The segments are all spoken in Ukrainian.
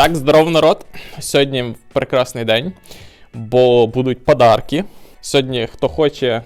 Так, здоров, народ. Сьогодні прекрасний день, бо будуть подарки. Сьогодні, хто хоче,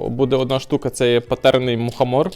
буде одна штука, це є патерний мухомор.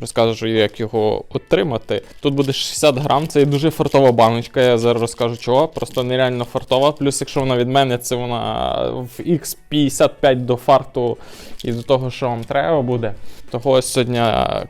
Розкажу, як його отримати. Тут буде 60 грам, це є дуже фартова баночка. Я зараз розкажу чого. Просто нереально фартова. Плюс, якщо вона від мене, це вона в X55 до фарту і до того, що вам треба буде. Того сьогодні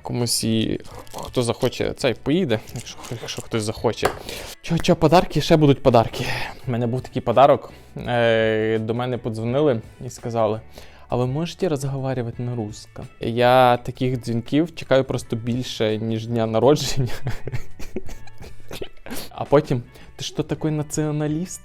комусь і хто захоче, цей поїде, якщо, якщо хтось захоче. Чого, чого, подарки? Ще будуть подарки. У мене був такий подарок. Е, до мене подзвонили і сказали. А ви можете розговорювати на русском? Я таких дзвінків чекаю просто більше, ніж дня народження. А потім, ти що такий націоналіст?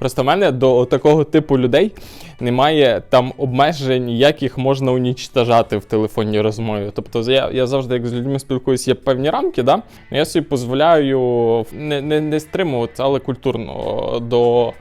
Просто в мене до такого типу людей немає там обмежень, як їх можна унічтажати в телефонній розмові. Тобто я, я завжди, як з людьми спілкуюся, є певні рамки, да? я собі дозволяю не, не, не стримувати, але культурно до.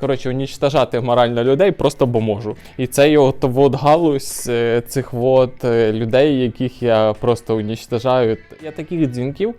Коротше, унічтажати морально людей просто бо можу. І це є от, от галузь е, цих от е, людей, яких я просто унічтажаю. Я таких дзвінків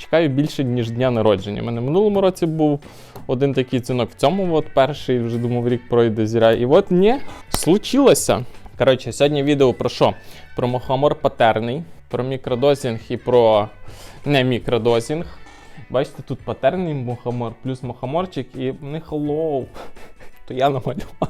чекаю більше, ніж дня народження. У мене в минулому році був один такий дзвінок, в цьому от перший вже думав, рік пройде зіра. І от ні, случилося. Коротше, сьогодні відео про що? Про мухомор патерний, про мікродозінг і про не мікродозінг. Бачите, тут патерний мухомор, плюс мухоморчик і не hello. То я намалював.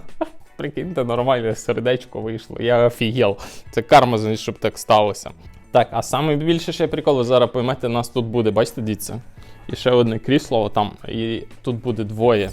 Прикиньте, нормальне сердечко вийшло. Я офігел. Це карма, значить, щоб так сталося. Так, а саме більше ще прикол, ви зараз поймете, нас тут буде, бачите, дивіться. І ще одне крісло там, і тут буде двоє.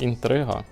Інтрига.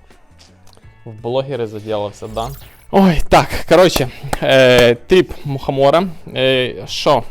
В блогери заділався, да? Ой, так, коротше, е, тріп мухомора. Е, Що?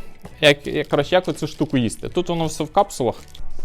Як, як, коротше, як оцю штуку їсти? Тут воно все в капсулах.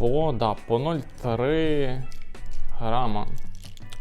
О, да, по 0,3 грама.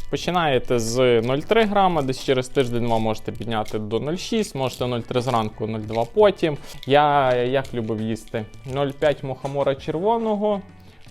Починаєте з 0,3 грама, десь через тиждень ви можете підняти до 0,6, можете 0,3 зранку, 0,2 потім. Я як любив їсти 0,5 мухомора червоного,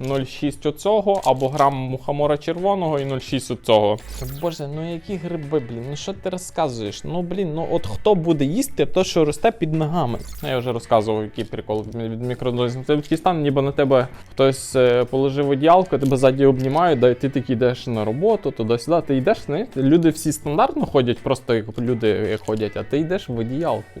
0,6 оцього, або грам мухомора червоного і 0,6 оцього. Боже, ну які гриби, блін, ну що ти розказуєш? Ну блін, ну от хто буде їсти то, що росте під ногами? Ну, Я вже розказував, який прикол від мікродозів. Це такий стан, ніби на тебе хтось е, положив одіялко, тебе ззаді обнімають, да і ти такий йдеш на роботу, туди-сюди. Ти йдеш, знаєте, люди всі стандартно ходять, просто як люди ходять, а ти йдеш в одіялку.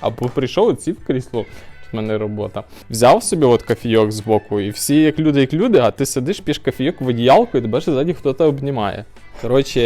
Або прийшов, сів в крісло. Мене робота. Взяв собі от кофійок збоку, і всі як люди, як люди, а ти сидиш, п'єш кофійок в одіялку, і тебе ж ззаді хтось обнімає. Коротше,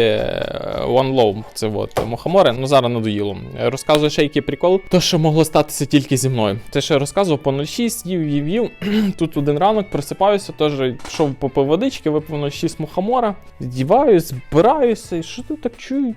one low, це от мухомори, ну зараз надоїло. Розказую ще який прикол. То, що могло статися тільки зі мною. Те, що я розказував по 0,6, їв, їв, їв. Тут один ранок просипаюся, теж йшов попив водички, випив 0,6 мухомора, здіваюсь, збираюся, і що тут так чую?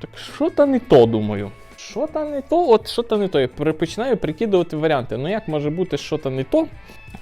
Так що то не то, думаю. Що то не то, от що то не то. Я починаю прикидувати варіанти. Ну як може бути що то не то,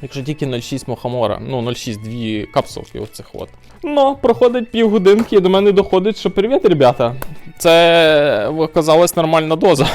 якщо тільки 0,6 мухомора, ну 0,6 дві капсулки оцих от. Ну, проходить півгодинки, і до мене доходить, що привіт, ребята. Це оказалась нормальна доза.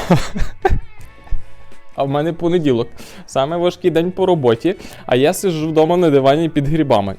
А в мене понеділок. Саме важкий день по роботі, а я сиджу вдома на дивані під грибами.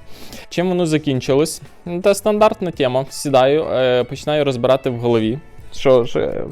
Чим воно закінчилось? Це стандартна тема. Сідаю, е, починаю розбирати в голові. Що ж, е,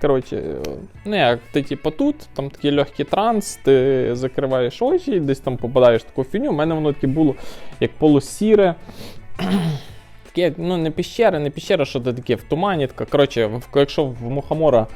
коротше, е, ну як, ти типу тут, там такий легкий транс, ти закриваєш очі, десь там попадаєш в таку фіню. У мене воно таке було як полусіре. Таке, ну, не піщера, не піщера, що це таке в тумані. Така, коротше, якщо в мухомора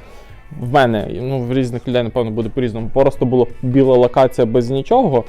в мене, ну в різних людей, напевно, буде по-різному, просто була біла локація без нічого,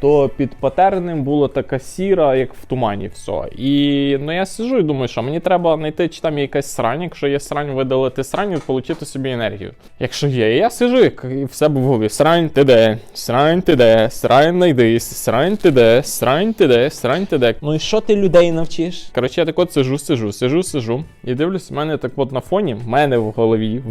то під патерним була така сіра, як в тумані, все. І ну я сижу і думаю, що мені треба знайти, чи там є якась срань. Якщо є срань, видалити срань і отримати собі енергію. Якщо є, я сижу і і в голові. Срань ти де, срань ти де, срань знайдись, срань ти де, срань ти де, срань ти де. Ну і що ти людей навчиш? Коротше, я так от сижу, сижу, сижу, сижу. І дивлюсь, в мене так от на фоні, в мене в голові, в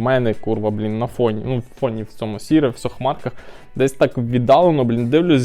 мене, курва, блін, на фоні. Ну, в фоні в цьому сіре, в хмарках. Десь так віддалено, блін, дивлюсь,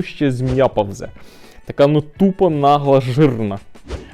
жирнюща змія повзе. Така ну тупо нагла жирна.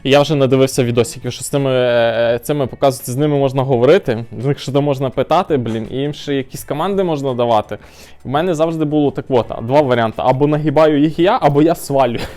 Я вже надивився відосиків, що з цими, е, цими показують, з ними можна говорити, з них що можна питати, блін, і їм ще якісь команди можна давати. В мене завжди було так от, два варіанти: або нагибаю їх я, або я свалю.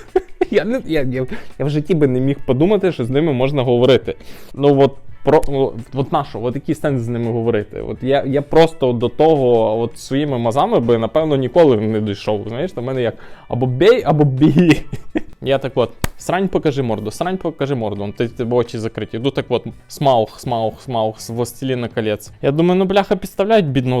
Я, не, я, я, я в житті би не міг подумати, що з ними можна говорити. Ну от про ну, от на от який сенс з ними говорити? От я, я просто до того, от своїми мазами би напевно ніколи не дійшов. Знаєш, до мене як або бей, або бій. Я так от, срань покажи морду, срань покажи морду. Он, тебе очі закриті. Йду так от, смаух, смаух, смаух, з властеліна колець. Я думаю, ну бляха, підставляють бідного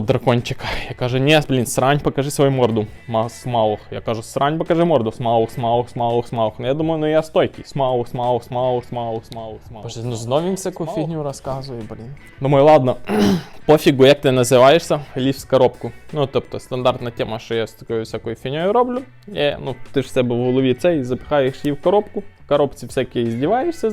дракончика. Я кажу, ні, блін, срань, покажи свою морду. Ма, смаух. Я кажу, срань, покажи морду. Смаух, смаух, смаух, смаух. Ну я думаю, ну я стойкий. Смаух, смаух, смаух, смаух, смаух, смаух. Боже, ну знову він всяку фігню розказує, блін. Думаю, ладно. Пофігу, як ти називаєшся, лізь в коробку. Ну, тобто, стандартна тема, що я з такою всякою фіньою роблю. Я, ну, ти ж себе в голові цей, запихаєш її в коробку. В коробці всякі здіваєшся з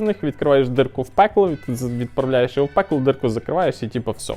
них, відкриваєш дирку в пекло, відправляєш його в пекло, дирку закриваєш і типу все.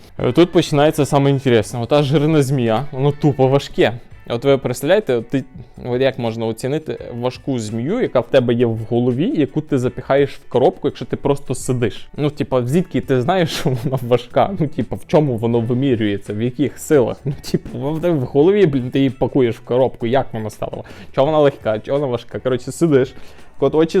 Тут починається саме інтересне. Ота жирна змія, воно тупо важке. От ви представляєте, ти, от як можна оцінити важку змію, яка в тебе є в голові, яку ти запіхаєш в коробку, якщо ти просто сидиш. Ну, типа, звідки ти знаєш, що вона важка? Ну, типа, в чому воно вимірюється, в яких силах? Ну, типу, в голові, блін, ти її пакуєш в коробку, як вона стала? Чого вона легка, чого вона важка? Коротше, сидиш. От очі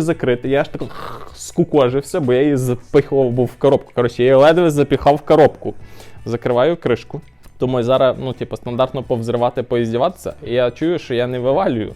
закриті, я ж так скукожився, бо я її запихував був в коробку. Коротше, я її ледве запіхав в коробку. Закриваю кришку. Думаю, зараз, ну, типу, стандартно повзривати, поіздіватися. І я чую, що я не вивалюю.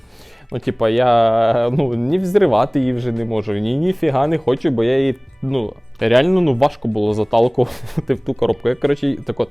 Ну, типа, я ну, ні взривати її вже не можу, ні ніфіга не хочу, бо я її, ну, реально ну, важко було заталкувати в ту коробку. Я, коротше, так от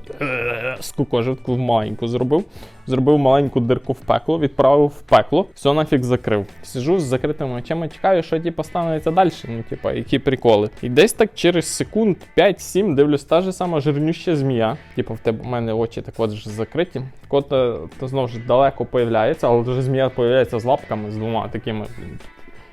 скукожив таку маленьку зробив. Зробив маленьку дирку в пекло, відправив в пекло, все нафіг закрив. Сижу з закритими очима, чекаю, що типу, станеться далі. Ну, типа, які приколи. І десь так через секунд 5-7 дивлюсь, та ж сама жирнюща змія. Типу, в тебе в мене очі так от ж закриті. Так от е, то знову ж далеко появляється, але вже змія появляється з лапками, з двома такими.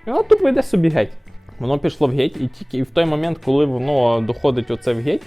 І вона тупо йде собі геть. Воно пішло в геть, і тільки і в той момент, коли воно доходить оце в геть,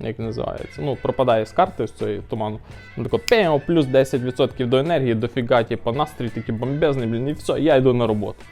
як називається, ну, пропадає з карти з цієї туману. Воно тако пео, плюс 10% до енергії, дофіга, типу, настрій такий бомбезний, блін, і все, я йду на роботу.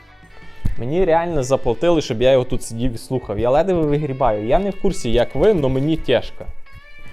Мені реально заплатили, щоб я його тут сидів і слухав. Я ледве вигрібаю. Я не в курсі, як ви, але мені тяжко.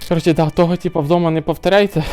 Коротше, да, того типу, вдома не повторяйте,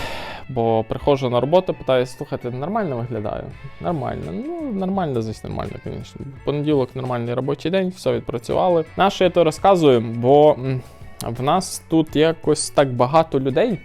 бо приходжу на роботу, питаю, слухайте, нормально виглядаю? Нормально. Ну, нормально, звісно, нормально, звісно. Понеділок нормальний робочий день, все відпрацювали. Наше я то розказую? Бо в нас тут якось так багато людей.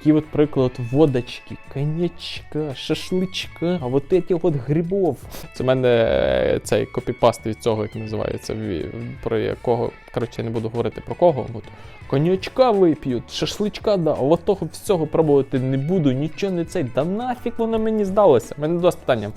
Які от приклад водочки, коньячка, шашличка, а от от грибов. Це в мене е, цей копіпаст від цього, як називається, про якого, коротше, я не буду говорити про кого. От. Коньячка вип'ють, шашличка, да, а от того всього пробувати не буду, нічого не цей. Да нафіг воно мені здалося. У мене два питання.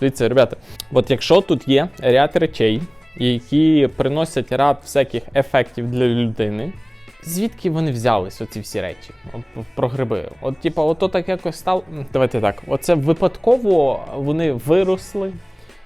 Дивіться, ребята, от якщо тут є ряд речей, які приносять ряд всяких ефектів для людини. Звідки вони взялись, оці всі речі? От, про гриби. От, типа, ото так якось стало. Давайте так. Оце випадково вони виросли.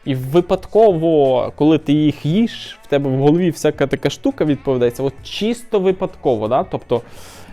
І випадково, коли ти їх їш, в тебе в голові всяка така штука відповідається, от чисто випадково, да? Тобто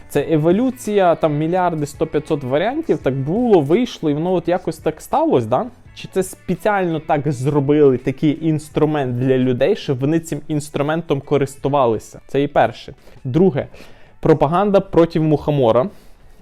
це еволюція, там мільярди 100-500 варіантів, так було, вийшло, і воно от якось так сталося, да? Чи це спеціально так зробили такий інструмент для людей, щоб вони цим інструментом користувалися? Це і перше. Друге, пропаганда проти мухомора.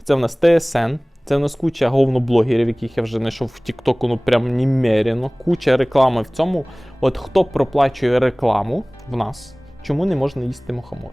Це в нас ТСН. Це в нас куча говноблогерів, яких я вже знайшов в Тіктоку, ну прям немерено. Куча реклами в цьому. От хто проплачує рекламу в нас, чому не можна їсти мухомор?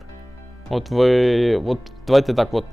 От ви, от давайте так, от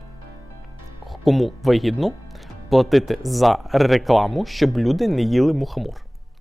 кому вигідно платити за рекламу, щоб люди не їли мухомор.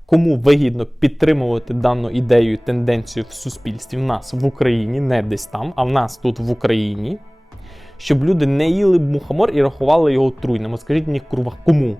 Кому вигідно підтримувати дану ідею тенденцію в суспільстві в нас в Україні, не десь там, а в нас тут в Україні, щоб люди не їли мухомор і рахували його отруйним. От Скажіть мені, курва, кому?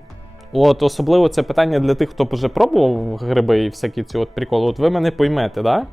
От особливо це питання для тих, хто вже пробував гриби і всякі ці от приколи. От ви мене поймете, да?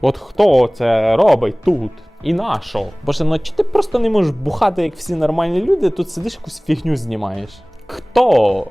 От хто це робить тут? І на? Боже, ну чи ти просто не можеш бухати, як всі нормальні люди, тут сидиш якусь фігню знімаєш? Хто?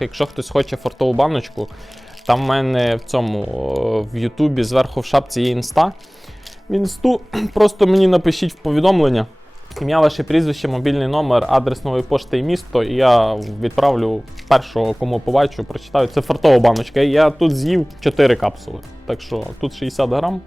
Якщо хтось хоче фартову баночку, там в мене в цьому в Ютубі зверху в шапці є інста. Інсту просто мені напишіть в повідомлення. Ім'я, ваше прізвище, мобільний номер, адрес нової пошти і місто, і я відправлю першого, кому побачу, прочитаю. Це фартова баночка. Я тут з'їв 4 капсули. Так що тут 60 грам.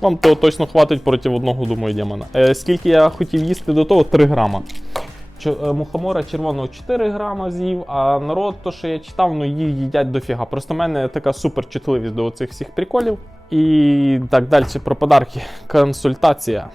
Вам того точно хватить проти одного, думаю, демона. Е, скільки я хотів їсти до того? 3 грама. Е, Мухомора червоного 4 грама з'їв, а народ, то що я читав, ну її їдять дофіга. Просто в мене така супер чутливість до цих всіх приколів. І так далі про подарки. Консультація.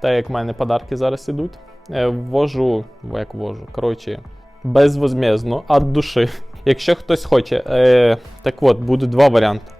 так як в мене подарки зараз ідуть. Е, Ввожу, як ввожу, коротше, безвозмездно, від душі. Якщо хтось хоче, е, так от, буде два варіанти.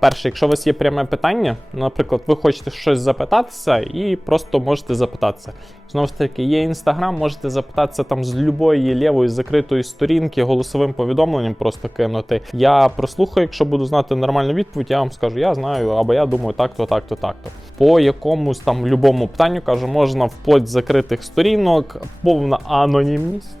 Перше, якщо у вас є пряме питання, наприклад, ви хочете щось запитатися і просто можете запитатися. Знову ж таки, є інстаграм, можете запитатися там з любої лівої закритої сторінки голосовим повідомленням просто кинути. Я прослухаю, якщо буду знати нормальну відповідь, я вам скажу, я знаю, або я думаю так-то, так-то, так-то. По якомусь там любому питанню кажу, можна вплоть закритих сторінок, повна анонімність.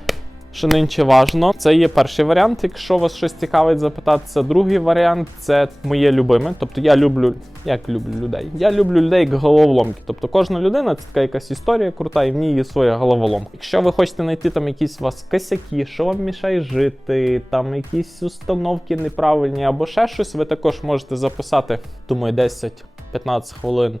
Що нинче важно. Це є перший варіант, якщо вас щось цікавить запитатися. Другий варіант це моє любиме. Тобто я люблю, як люблю людей. Я люблю людей як головоломки. Тобто кожна людина це така якась історія крута, і в ній є своя головоломка. Якщо ви хочете знайти там якісь у вас косяки, що вам мішає жити, там якісь установки неправильні або ще щось, ви також можете записати, думаю, 10-15 хвилин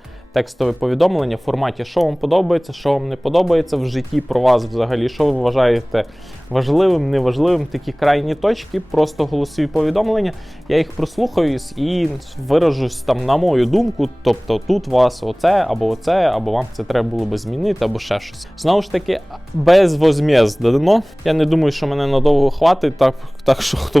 текстове повідомлення в форматі, що вам подобається, що вам не подобається в житті про вас взагалі, що ви вважаєте важливим, неважливим, такі крайні точки, просто голосові повідомлення. Я їх прослухаю і виражусь там на мою думку. Тобто тут вас оце або оце, або вам це треба було би змінити, або ще щось. Знову ж таки, безвозмездно дано. Я не думаю, що мене надовго хватить, так, так що хто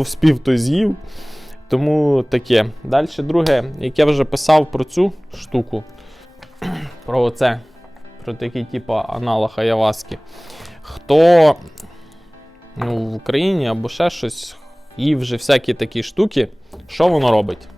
вспів, той з'їв. Тому таке. Далі, друге, як я вже писав про цю штуку, про оце, про такий, типу, аналог Аяваски. Хто ну, в Україні або ще щось, їв вже всякі такі штуки, що воно робить?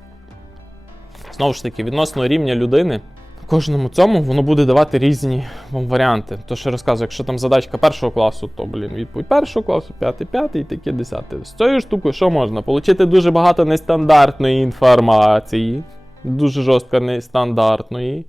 Знову ж таки, відносно рівня людини, кожному цьому воно буде давати різні вам варіанти. То, що я розказую, якщо там задачка першого класу, то блін, відповідь першого класу, п'ятий, п'ятий і таке десяте. З цією штукою що можна? Получити дуже багато нестандартної інформації, дуже жорстко нестандартної.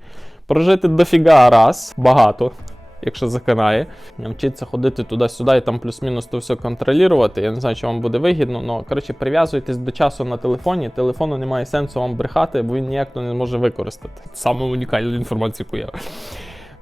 Прожити дофіга раз, багато, якщо заканає. Навчитися ходити туди-сюди і там плюс-мінус то все контролювати. Я не знаю, чи вам буде вигідно, але коротше, прив'язуйтесь до часу на телефоні. Телефону немає сенсу вам брехати, бо він ніяк то не може використати. Саме унікальну інформацію, яку я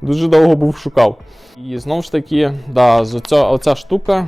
дуже довго був шукав. І знову ж таки, да, з оця, оця штука,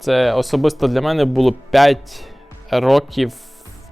це особисто для мене було 5 років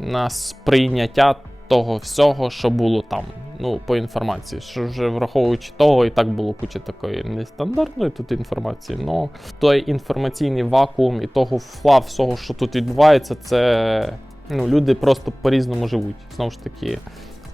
на сприйняття того всього, що було там. Ну, по інформації. Що вже враховуючи того, і так було куча такої нестандартної тут інформації. Ну, той інформаційний вакуум і того фла, всього, що тут відбувається, це ну, люди просто по-різному живуть. Знову ж таки,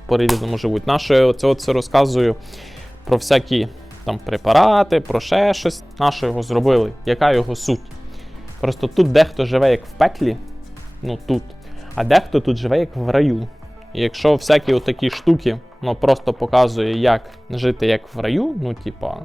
по-різному живуть. Наше оце оце розказую про всякі там препарати, про ще щось. Наше його зробили. Яка його суть? Просто тут дехто живе як в пеклі, ну тут, а дехто тут живе як в раю. Якщо всякі отакі штуки ну, просто показує, як жити як в раю, ну, типа,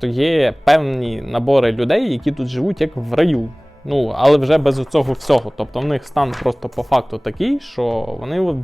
то є певні набори людей, які тут живуть як в раю. Ну, але вже без цього всього. Тобто в них стан просто по факту такий, що вони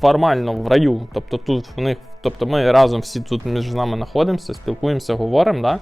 формально в раю. Тобто тут в них, тобто ми разом всі тут між нами знаходимося, спілкуємося, говоримо. Да?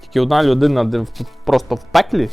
Тільки одна людина просто в пеклі,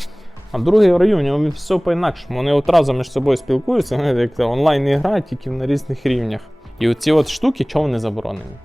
а другий в у нього все по-інакшому. Вони от разом між собою спілкуються, вони як онлайн і грають, тільки на різних рівнях. І оці от штуки, чого вони заборонені?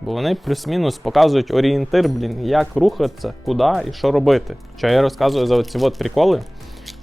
Бо вони плюс-мінус показують орієнтир, блін, як рухатися, куди і що робити. Що я розказую за оці от приколи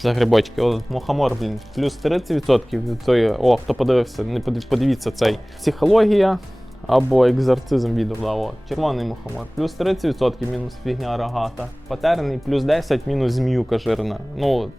за грибочки. О, мухомор, блін, плюс 30% від тої. О, хто подивився, не подивіться цей. Психологія або екзорцизм відео. Да, червоний мухомор. Плюс 30% мінус фігня рогата. Патерний плюс 10 мінус зміюка жирна. Ну,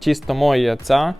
чисто моя ця.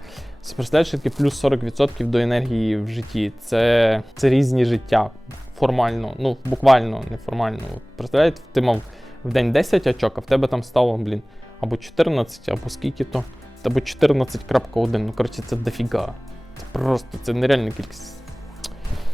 Таке плюс 40% до енергії в житті. Це, це різні життя. Формально, ну буквально неформально. Представляєте, ти мав в день 10 очок, а в тебе там стало, блін, або 14, або скільки то, або 14.1. Ну, коротше, це дофіга. Це просто це нереальна кількість.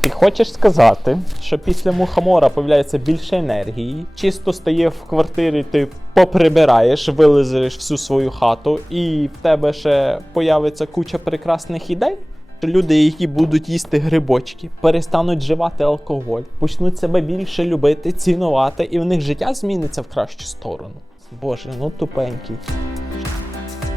Ти хочеш сказати, що після мухомора появляється більше енергії, чисто стає в квартирі, ти поприбираєш, вилизаєш всю свою хату, і в тебе ще появиться куча прекрасних ідей? Люди, які будуть їсти грибочки, перестануть вживати алкоголь, почнуть себе більше любити, цінувати, і в них життя зміниться в кращу сторону. Боже, ну тупенький.